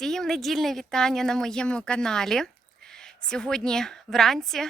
Всім недільне вітання на моєму каналі. Сьогодні вранці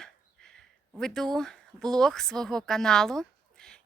веду блог свого каналу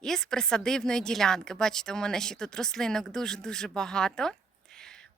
із присадивної ділянки. Бачите, у мене ще тут рослинок дуже-дуже багато.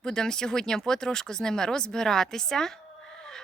Будемо сьогодні потрошку з ними розбиратися.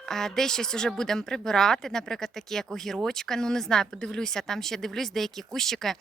А, Дещось вже будемо прибирати, наприклад, такі як огірочка. Ну, не знаю, подивлюся, там ще дивлюсь, деякі кущики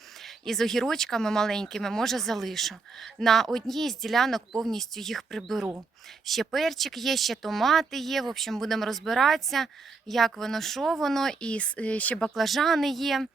із огірочками маленькими, може, залишу. На одній з ділянок повністю їх приберу. Ще перчик є, ще томати є. В общем, будемо розбиратися, як воно, що воно, і е, ще баклажани є.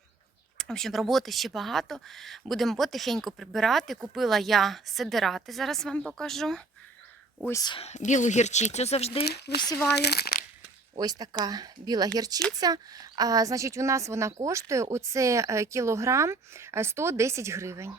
В общем, роботи ще багато. Будемо потихеньку прибирати. Купила я сидирати, зараз вам покажу. Ось білу гірчицю завжди висіваю. Ось така біла гірчиця. А, значить, у нас вона коштує оце е, кілограм е, 110 гривень.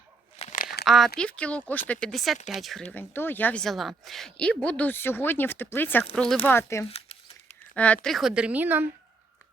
А пів кіло коштує 55 гривень, то я взяла. І буду сьогодні в теплицях проливати е, триходерміном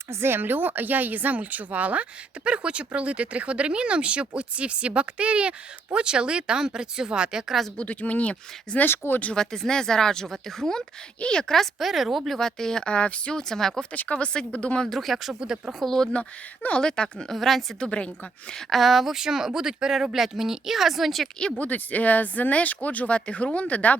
землю. Я її замульчувала. Тепер хочу пролити триходерміном, щоб оці всі бактерії почали там працювати. Якраз будуть мені знешкоджувати, знезараджувати ґрунт і якраз перероблювати всю. Це моя кофточка висить, бо думаю, вдруг, якщо буде прохолодно. Ну, але так, вранці добренько. Е, В общем, будуть переробляти мені і газончик, і будуть е, знешкоджувати ґрунт да,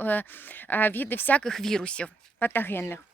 е, е, від всяких вірусів патогенних.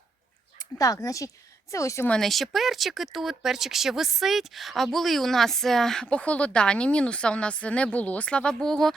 Так, значить. Це ось у мене ще перчики тут, перчик ще висить. А були у нас е, похолодання, мінуса у нас не було, слава Богу.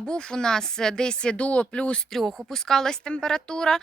Був у нас десь до плюс трьох опускалась температура,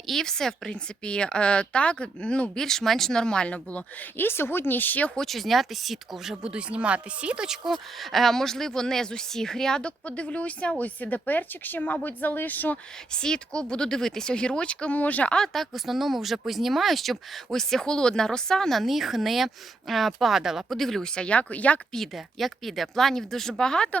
і все, в принципі, е, так, ну, більш-менш нормально було. І сьогодні ще хочу зняти сітку. Вже буду знімати сіточку. Е, Можливо, не з усіх грядок подивлюся. Ось де перчик ще, мабуть, залишу сітку. Буду дивитися, огірочки може, а так в основному вже познімаю, щоб ось ця холодна роса на них не е, падала. Подивлюся, як, як піде. Як піде. Планів дуже багато.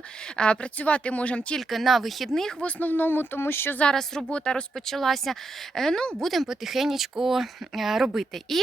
Е, Працювати можемо тільки на вихідних в основному, тому що зараз робота розпочалася. Е, Ну, будемо потихенечку е, робити. І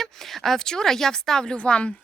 вчора я вставлю вам.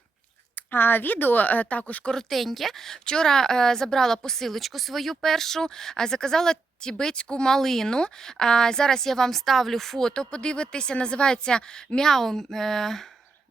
Відео також коротеньке. Вчора забрала посилочку свою першу, заказала тібетську малину. А, Зараз я вам ставлю фото, подивитися. Називається Мяу. е,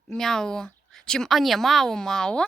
Мяу. Чим, а ні, Мао Мао.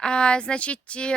А, значить, е,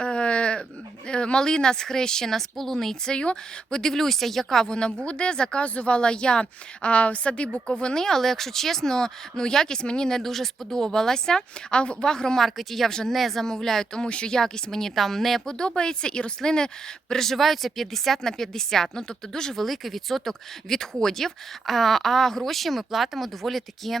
е, малина схрещена з полуницею. Подивлюся, яка вона буде. Заказувала я а, сади буковини, але, якщо чесно, ну, якість мені не дуже сподобалася. А в агромаркеті я вже не замовляю, тому що якість мені там не подобається, і рослини переживаються 50 на 50. Ну, тобто дуже великий відсоток відходів, а, а гроші ми платимо доволі такі.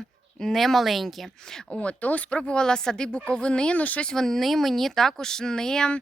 Немаленькі. От, то спробувала сади буковини, ну щось вони мені також не,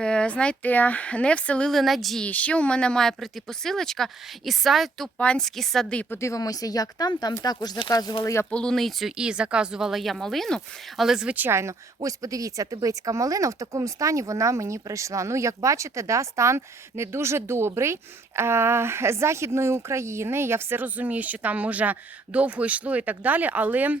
знаєте, не вселили надії. Ще у мене має прийти посилочка із сайту Панські сади. Подивимося, як там. Там також заказувала я полуницю і заказувала я малину. Але, звичайно, ось подивіться, тибетська малина в такому стані вона мені прийшла. Ну, як бачите, да, стан не дуже добрий. Е, Західної України. Я все розумію, що там може довго йшло і так далі, але.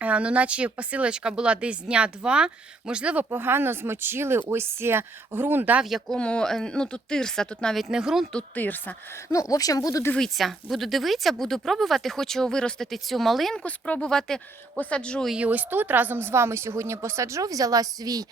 Е, Ну, наче посилочка була десь дня два, можливо, погано змочили ось е, ґрунт, да, в якому е, ну тут тирса, тут навіть не ґрунт, тут тирса. Ну, в общем, буду дивитися. Буду дивитися, буду пробувати. Хочу виростити цю малинку, спробувати. Посаджу її ось тут. Разом з вами сьогодні посаджу. Взяла свій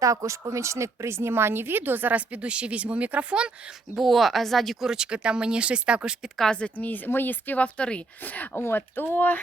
також помічник при зніманні відео. Зараз піду ще візьму мікрофон, бо ззаді курочки там мені щось також підказують мої співавтори. От, то,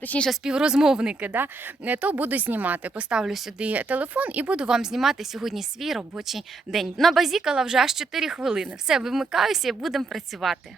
точніше, співрозмовники, да? е, то буду знімати. Поставлю сюди телефон і буду вам знімати сьогодні свій робочий день. Набазікала вже аж 4 хвилини. Все, вимикаюся і будемо працювати.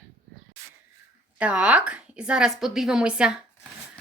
Так, і зараз подивимося.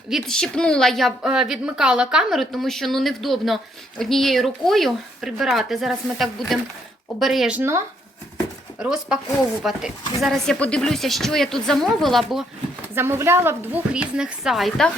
Відщипнула я, е, відмикала камеру, тому що ну невдобно однією рукою прибирати. Зараз ми так будемо обережно розпаковувати. Зараз я подивлюся, що я тут замовила, бо замовляла в двох різних сайтах.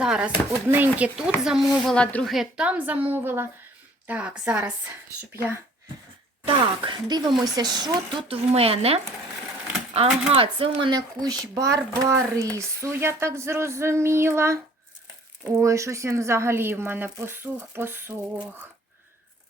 Зараз одненьке тут замовила, друге там замовила. Так, зараз, щоб я. Так, дивимося, що тут в мене. Ага, це у мене кущ барбарису, я так зрозуміла. Ой, щось він взагалі в мене посух, посух.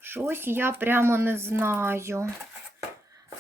Щось я прямо не знаю.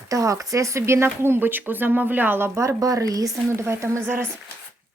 Так, це я собі на клумбочку замовляла барбарис. А Ну, давайте ми зараз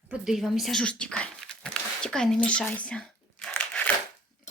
подивимося. Жуж. Тікай, не мішайся.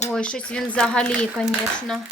Ой, щось він взагалі, звісно.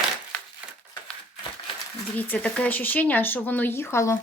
Дивіться, таке ощущення, що воно їхало.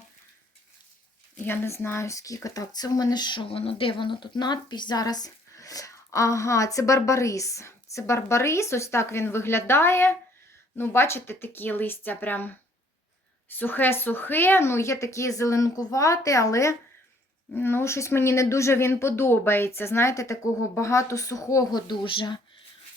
Я не знаю, скільки так. Це в мене що воно? Де воно тут надпись зараз? Ага, це барбарис. Це барбарис, ось так він виглядає. Ну, бачите, такі листя прям сухе-сухе, ну, є такі зеленкувати, але ну, щось мені не дуже він подобається. Знаєте, такого багато сухого дуже.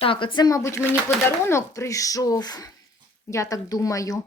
Так, а це, мабуть, мені подарунок прийшов, я так думаю.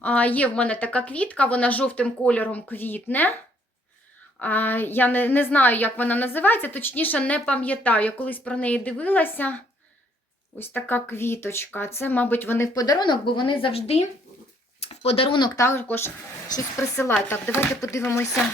А, є в мене така квітка, вона жовтим кольором квітне. А, я не, не знаю, як вона називається, точніше, не пам'ятаю. Я колись про неї дивилася. Ось така квіточка. Це, мабуть, вони в подарунок, бо вони завжди в подарунок також щось присилають. Так, давайте подивимося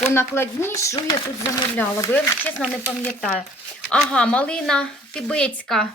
по накладній, що я тут замовляла, бо я, чесно, не пам'ятаю. Ага, малина тибетська.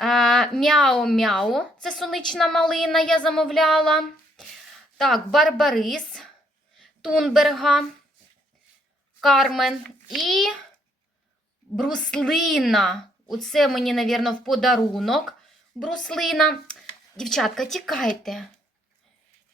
Е, Мяо-мяо. Це сонячна малина я замовляла. Так, барбарис, тунберга, кармен і бруслина. Оце мені, мабуть, в подарунок. Бруслина. Дівчатка, тікайте.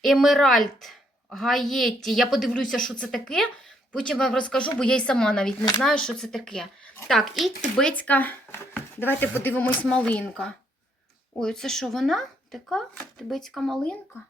Емеральд Гаєтті. Я подивлюся, що це таке. Потім вам розкажу, бо я й сама навіть не знаю, що це таке. Так, і тибетська. Давайте подивимось малинка. Ой, це що вона? Така тибетська малинка.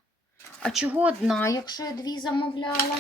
А чого одна, якщо я дві замовляла?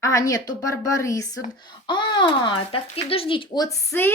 А, ні, то барбарис. А, так підождіть, оце,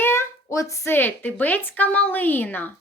оце тибетська малина.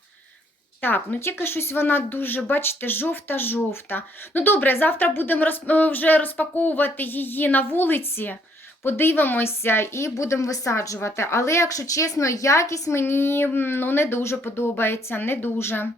Так, ну тільки щось вона дуже, бачите, жовта-жовта. Ну добре, завтра будемо роз, е, вже розпаковувати її на вулиці, подивимося і будемо висаджувати. Але, якщо чесно, якість мені ну, не дуже подобається, не дуже.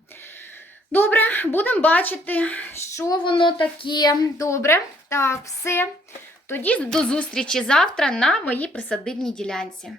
Добре, будемо бачити, що воно таке. Добре, так, все. Тоді до зустрічі завтра на моїй присадибній ділянці.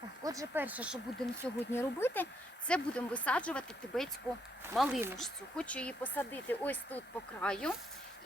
Так, отже, перше, що будемо сьогодні робити, це будемо висаджувати тибетську малинушцю. Хочу її посадити ось тут по краю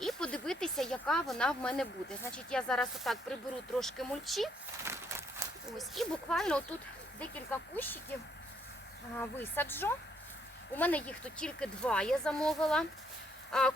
і подивитися, яка вона в мене буде. Значить, я зараз отак приберу трошки мульчі. Ось, і буквально тут декілька кущиків висаджу. У мене їх тут тільки два я замовила.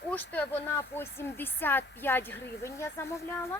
Коштує вона по 75 гривень, я замовляла.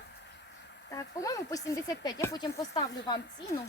Так, по-моєму, по 75. Я потім поставлю вам ціну.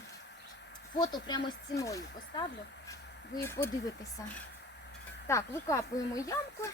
Фото прямо з ціною поставлю. Ви подивитеся. Так, викапуємо ямку.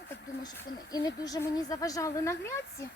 Я так думаю, щоб вони і не дуже мені заважали на грядці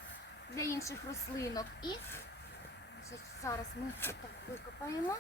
для інших рослинок. І зараз ми так викопаємо.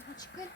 Ямочки.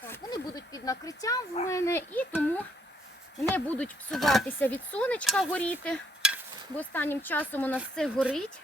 Так, вони будуть під накриттям в мене і тому не будуть псуватися від сонечка горіти. Бо останнім часом у нас все горить.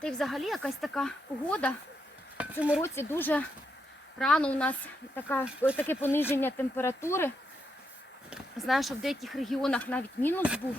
Та й взагалі якась така погода. В цьому році дуже рано у нас така, таке пониження температури. Знаю, що в деяких регіонах навіть мінус був,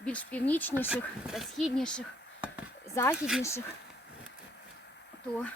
більш північніших та східніших, західніших. То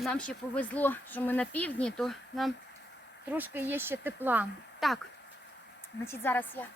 нам ще повезло, що ми на півдні, то нам трошки є ще тепла. Так, значить зараз я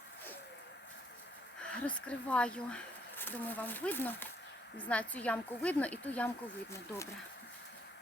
розкриваю, думаю, вам видно. Не знаю, цю ямку видно і ту ямку видно. Добре.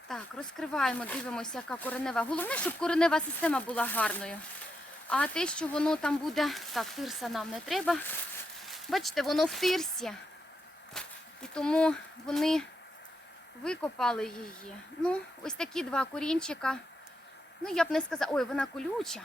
Так, розкриваємо, дивимося, яка коренева. Головне, щоб коренева система була гарною. А те, що воно там буде. Так, тирса нам не треба. Бачите, воно в тирсі. І тому вони викопали її. Ну, ось такі два корінчика. Ну, я б не сказала, ой, вона колюча.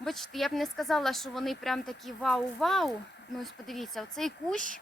Бачите, я б не сказала, що вони прям такі вау-вау. Ну, ось подивіться, оцей кущ.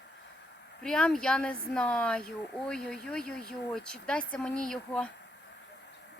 Прям я не знаю. Ой-ой-ой-ой-ой. Чи вдасться мені його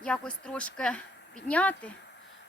якось трошки підняти?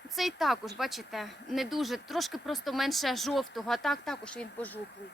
Цей також, бачите, не дуже, трошки просто менше жовтого, а так також він пожухлий.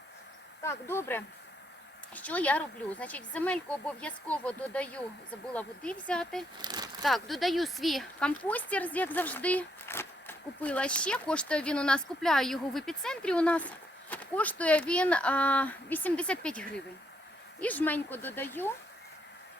Так, добре. Що я роблю? Значить, земельку обов'язково додаю, забула води взяти. Так, додаю свій компостер, як завжди. Купила ще. Коштує він у нас, купляю його в епіцентрі у нас. Коштує він а, 85 гривень. І жменько додаю.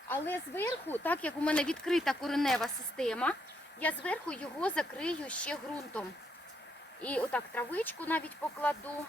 Але зверху, так як у мене відкрита коренева система, я зверху його закрию ще ґрунтом. І отак травичку навіть покладу.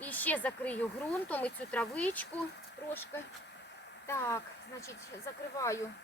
І ще закрию ґрунтом і цю травичку трошки. Так, значить, закриваю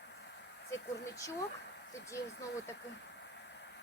цей курничок. Тоді знову таки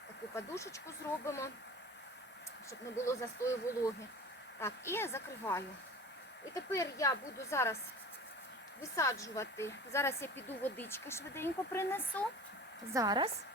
таку подушечку зробимо, щоб не було застою вологи. Так, і закриваю. І тепер я буду зараз висаджувати. Зараз я піду водички швиденько принесу. Зараз.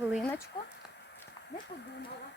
Хвилиночку. Не подумала.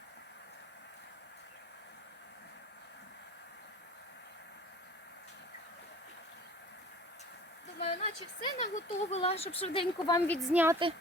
Думаю, наче все наготовила, щоб швиденько вам відзняти.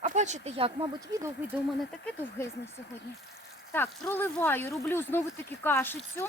А бачите як, мабуть, відео вийде у мене таке довгезне сьогодні. Так, проливаю, роблю знову таки кашицю,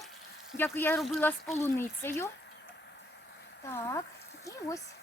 як я робила з полуницею. Так, і ось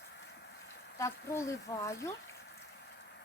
так проливаю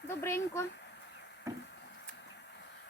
добренько.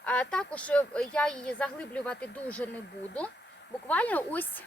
А також е, я її заглиблювати дуже не буду. Буквально ось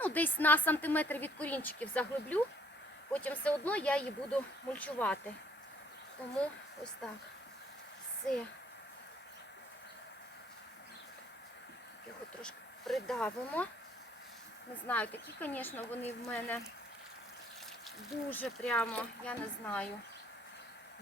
ну, десь на сантиметр від корінчиків заглиблю. Потім все одно я її буду мульчувати. Тому ось так. Все. Його трошки придавимо. Не знаю, такі, звісно, вони в мене дуже прямо, я не знаю.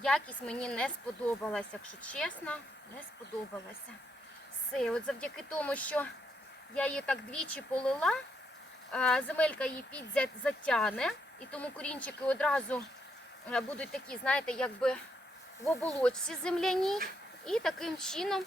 Якість мені не сподобалась, якщо чесно, не сподобалася. Все, от завдяки тому, що я її так двічі полила, земелька її під затягне, і тому корінчики одразу будуть такі, знаєте, якби в оболочці земляній, і таким чином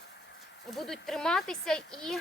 будуть триматися і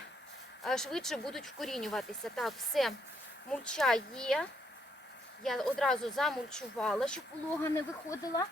швидше будуть вкорінюватися. Так, все, мульча є. Я одразу замульчувала, щоб волога не виходила.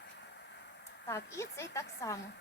Так, і цей так само.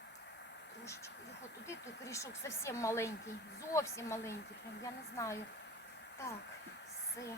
Трошечку його туди, той корішок зовсім маленький, зовсім маленький, прям я не знаю. Так, все.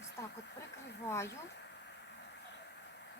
Ось так от прикриваю.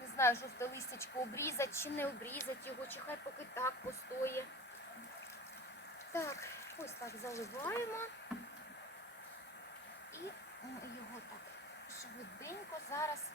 Не знаю, жовте листячко обрізати чи не обрізати його, чи хай поки так постоє. Так, ось так заливаємо. І його так швиденько зараз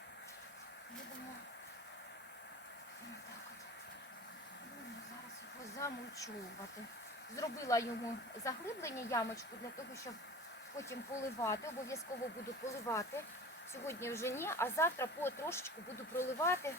будемо так от. Будемо зараз. Зробила йому заглиблення ямочку для того, щоб потім поливати. Обов'язково буду поливати. Сьогодні вже ні, а завтра потрошечку буду проливати,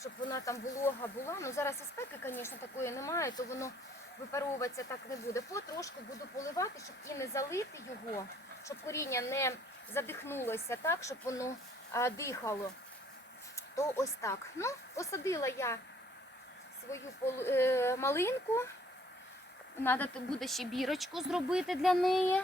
щоб вона там волога була. Ну зараз і спеки, звісно, такої немає, то воно випаровуватися так не буде. Потрошку буду поливати, щоб і не залити його, щоб коріння не задихнулося так, щоб воно а, дихало. То ось так. Ну, посадила я свою е, малинку. То буде ще бірочку зробити для неї.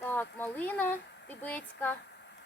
Так, малина тибетська.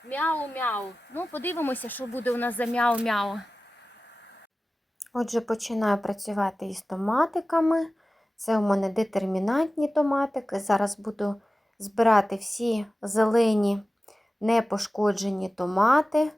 Мяу-мяу. Ну, подивимося, що буде у нас за мяу-мяу. Отже, починаю працювати із томатиками. Це у мене детермінантні томатики. Зараз буду збирати всі зелені непошкоджені томати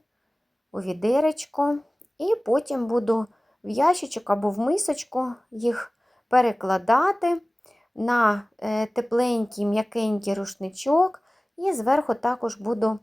у відеречко. І потім буду в ящичок або в мисочку їх перекладати на е, тепленький м'якенький рушничок. І зверху також буду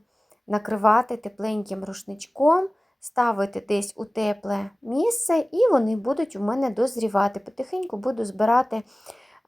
накривати тепленьким рушничком ставити десь у тепле місце, і вони будуть у мене дозрівати. Потихеньку буду збирати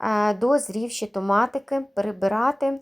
е, дозрівші томатики, перебирати,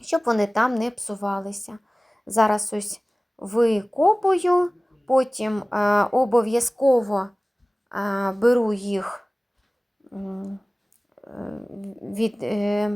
щоб вони там не псувалися. Зараз ось викопую, потім е, обов'язково беру їх е, від, е,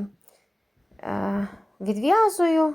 е, відв'язую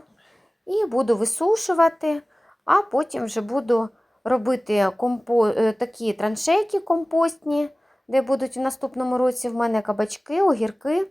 і буду висушувати, а потім вже буду робити компо... такі траншейки компостні, де будуть в наступному році в мене кабачки, огірки.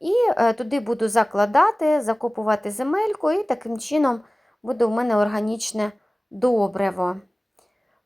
І туди буду закладати, закопувати земельку, і таким чином буде в мене органічне добриво.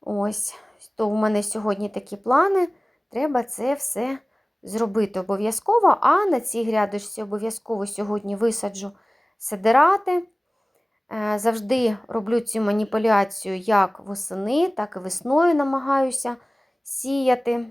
Ось, то в мене сьогодні такі плани. Треба це все зробити обов'язково. А на цій грядочці обов'язково сьогодні висаджу сидирати. Е, Завжди роблю цю маніпуляцію як восени, так і весною намагаюся сіяти,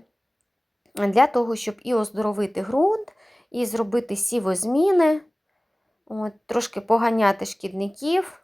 для того, щоб і оздоровити ґрунт, і зробити сівозміни, от, трошки поганяти шкідників.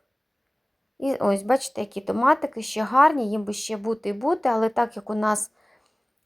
І ось, бачите, які томатики ще гарні, їм би ще бути і бути, але так як у нас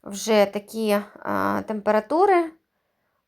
вже такі а, температури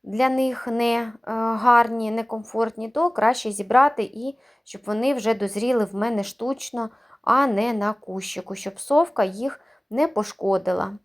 для них не е, гарні, не комфортні, то краще зібрати і щоб вони вже дозріли в мене штучно, а не на кущику, щоб совка їх не пошкодила.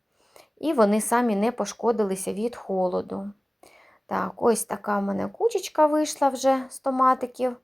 І вони самі не пошкодилися від холоду. Так, ось така в мене кучечка вийшла вже з томатиків.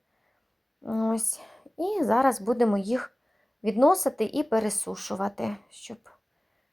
Ось. І зараз будемо їх відносити і пересушувати, щоб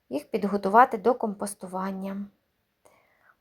їх підготувати до компостування.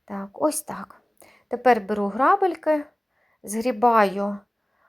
Так, ось так. Тепер беру грабельки, згрібаю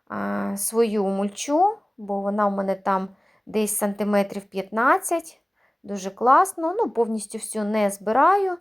а, свою мульчу, бо вона у мене там десь сантиметрів 15. Дуже класно. Ну, повністю всю не збираю.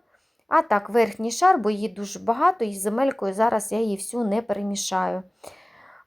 А так, верхній шар, бо її дуже багато, і з земелькою зараз я її всю не перемішаю.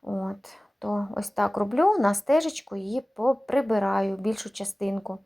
От, то ось так роблю, на стежечку її поприбираю більшу частинку.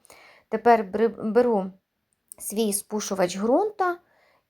Тепер беру свій спушувач ґрунта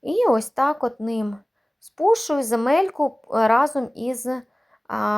і ось так от ним спушую земельку е, разом із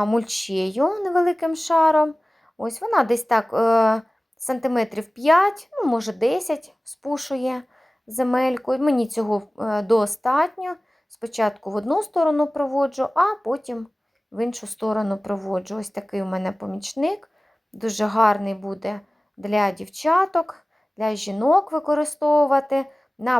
мульчею невеликим шаром. Ось вона десь так е, сантиметрів 5, ну, може 10 спушує земельку. Мені цього е, достатньо. Спочатку в одну сторону проводжу, а потім в іншу сторону проводжу. Ось такий у мене помічник. Дуже гарний буде для дівчаток, для жінок використовувати. На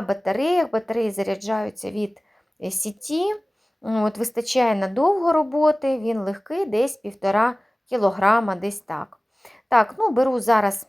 батареях. Батареї заряджаються від е, сіті. От, вистачає надовго роботи, він легкий, десь 1,5 кілограма, десь так. Так, ну беру зараз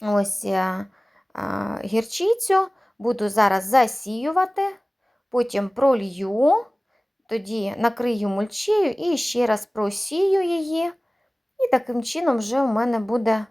ось е, а, гірчицю, буду зараз засіювати, потім пролью, тоді накрию мульчею і ще раз просію її. І таким чином вже у мене буде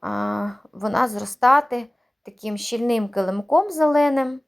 а, вона зростати таким щільним килимком зеленим.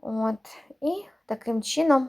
От, і таким чином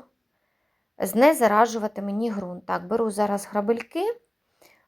знезаражувати мені ґрунт. Так, беру зараз грабельки,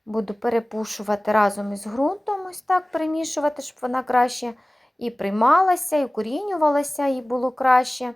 буду перепушувати разом із ґрунтом, ось так перемішувати, щоб вона краще і приймалася, і укорінювалася, і було краще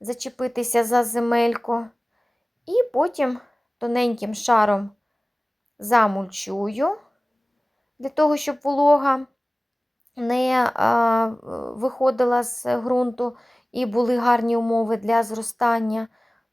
зачепитися за земельку. І потім тоненьким шаром замульчую, для того, щоб волога не а, виходила з ґрунту і були гарні умови для зростання,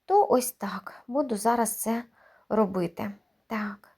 то ось так буду зараз це робити. Так.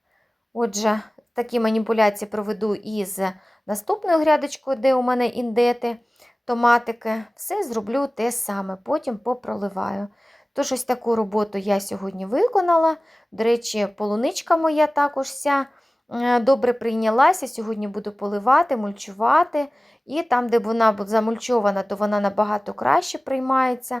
Отже, такі маніпуляції проведу із наступною грядочкою, де у мене індети, томатики. Все зроблю те саме, потім попроливаю. Тож, ось таку роботу я сьогодні виконала. До речі, полуничка моя також вся е, добре прийнялася. Сьогодні буду поливати, мульчувати. І там, де вона замульчована, то вона набагато краще приймається.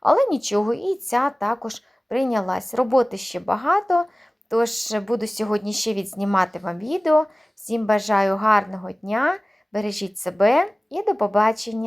Але нічого, і ця також прийнялась. Роботи ще багато, тож буду сьогодні ще відзнімати вам відео. Всім бажаю гарного дня, бережіть себе і до побачення!